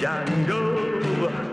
Jungle.